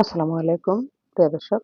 আসসালামু আলাইকুম, প্রিয় দর্শক।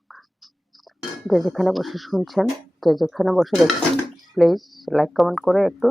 যে যেখানে বসে শুনছেন, যে যেখানে বসে দেখছেন প্লিজ লাইক কমেন্ট করে একটু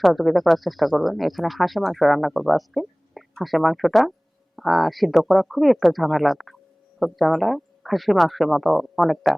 সহযোগিতা করার চেষ্টা করবেন। এখানে হাঁসের মাংস রান্না করব আজকে। হাঁসের মাংসটা সিদ্ধ করা খুবই একটা ঝামেলার খুব ঝামেলা, খাসির মাংসের মতো অনেকটা।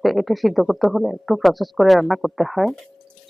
তো এটা সিদ্ধ করতে হলে একটু প্রসেস করে রান্না করতে হয়।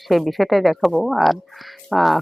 সেই বিষয়টাই দেখাবো। আর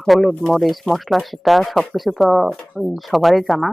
হলুদ, মরিচ, মশলা, সেটা সব কিছু তো সবারই জানা।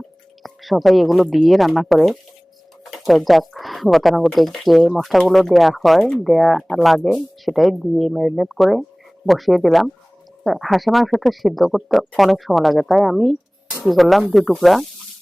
সবাই এগুলো দিয়ে রান্না করে। যাক গতানুগতিক যে মশলাগুলো দেয়া হয়, দেয়া লাগে, সেটাই দিয়ে ম্যারিনেট করে বসিয়ে দিলাম। হাঁসের মাংসটা সিদ্ধ করতে অনেক সময় লাগে, তাই আমি কি করলাম, দু টুকরা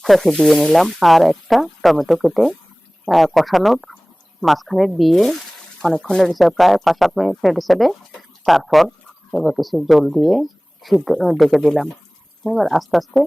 ফেঁসে দিয়ে নিলাম আর একটা টমেটো কেটে কষানোর মাঝখানে দিয়ে অনেকক্ষণ নেড়েছে প্রায় পাঁচ সাত মিনিট নেড়েছে তারপর এবার কিছু জল দিয়ে সিদ্ধ ডেকে দিলাম। এবার আস্তে আস্তে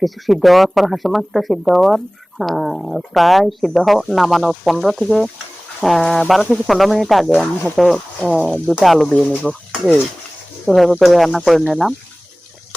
কিছু সিদ্ধ হওয়ার পর হাঁসের মাংসটা সিদ্ধ হওয়ার প্রায় সিদ্ধ হওয়া, নামানোর পনেরো থেকে বারো থেকে পনেরো মিনিট আগে আমি হয়তো দুটো আলু দিয়ে নিব। এই, এভাবে করে রান্না করে নিলাম।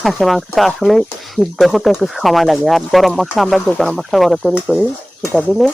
হাঁসের মাংসটা আসলে সিদ্ধ হতে একটু সময় লাগে। আর গরম মশলা, আমরা যে গরম মশলা ঘরে তৈরি করি, সেটা দিলে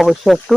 অবশ্যই একটু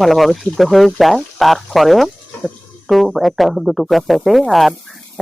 ভালোভাবে সিদ্ধ হয়ে যায়। তারপরেও একটু, একটা দু টুকরা পেঁপে আর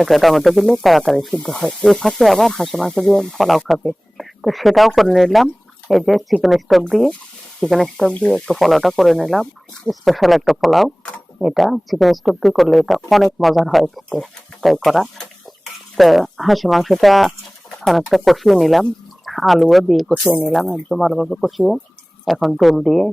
একটা টমেটো দিলে তাড়াতাড়ি সিদ্ধ হয়। এই ফাঁকে আবার হাঁসি মাংস দিয়ে পোলাও খাবে। তো সেটাও করে নিলাম। এই যে চিকেন স্টক দিয়ে চিকেন স্টক দিয়ে একটু পোলাওটা করে নিলাম। স্পেশাল একটা পোলাও। এটা চিকেন স্টক দিয়ে করলে এটা অনেক মজার হয় খেতে, তাই করা। তো হাঁসি মাংসটা অনেকটা কষিয়ে নিলাম। আলুও দিয়ে কষিয়ে নিলাম, একদম ভালোভাবে কষিয়ে। এখন জল দিয়ে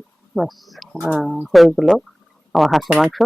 হয়ে গেল আমার হাঁসি মাংস।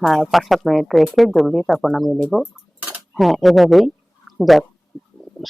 হ্যাঁ পাঁচ সাত মিনিট রেখে জল দিয়ে তারপর নামিয়ে নেব। হ্যাঁ এভাবেই যাক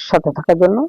সাথে থাকার জন্য।